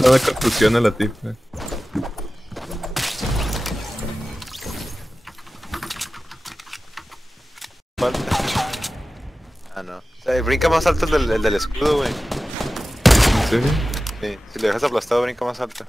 No da contusión a la tipa. Ah, no. O sea, brinca más alto el del, el del escudo, güey. ¿En serio? Sí, si le dejas aplastado, brinca más alto.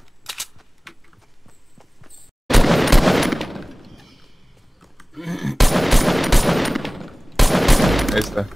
Ahí está.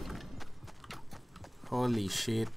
Holy shit.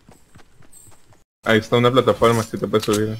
Ahí está una plataforma que te puedes subir.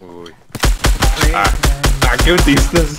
Uy. Ah, qué autistas.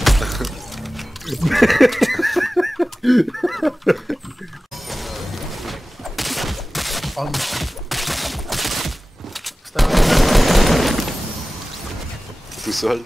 Tú solo.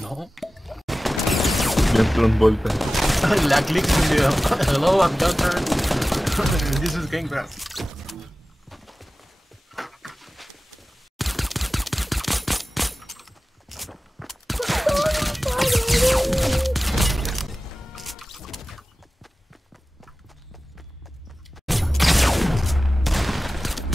No. Bien plon volta. La click video. Hello, I'm Gunter. This is Game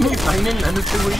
Grass. Me final ano ito, güey.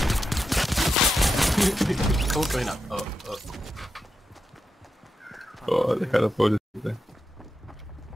¿Cómo que no? Oh, oh. Oh, déjalo, pobrecita.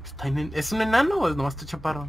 ¿Está en- ¿Es un enano o nomás está chaparro?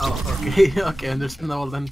Oh, okay, okay, understandable then.